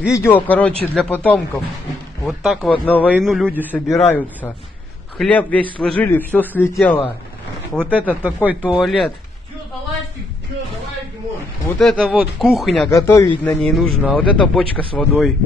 Видео, короче, для потомков. Вот так вот на войну люди собираются. Хлеб весь сложили, все слетело. Вот это такой туалет. Че, залазьте, че, может. Вот это вот кухня, готовить на ней нужно. А вот это бочка с водой.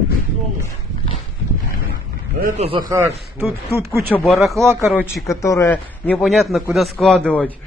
А это Захар. Тут, тут куча барахла, короче, которая непонятно куда складывать.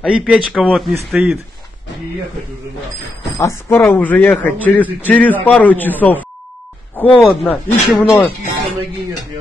А и печка вот не стоит. И ехать уже надо. А скоро уже ехать, На через, через пару часов. Холодно и темно.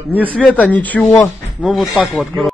Ни света, ничего. Ну вот так вот, короче.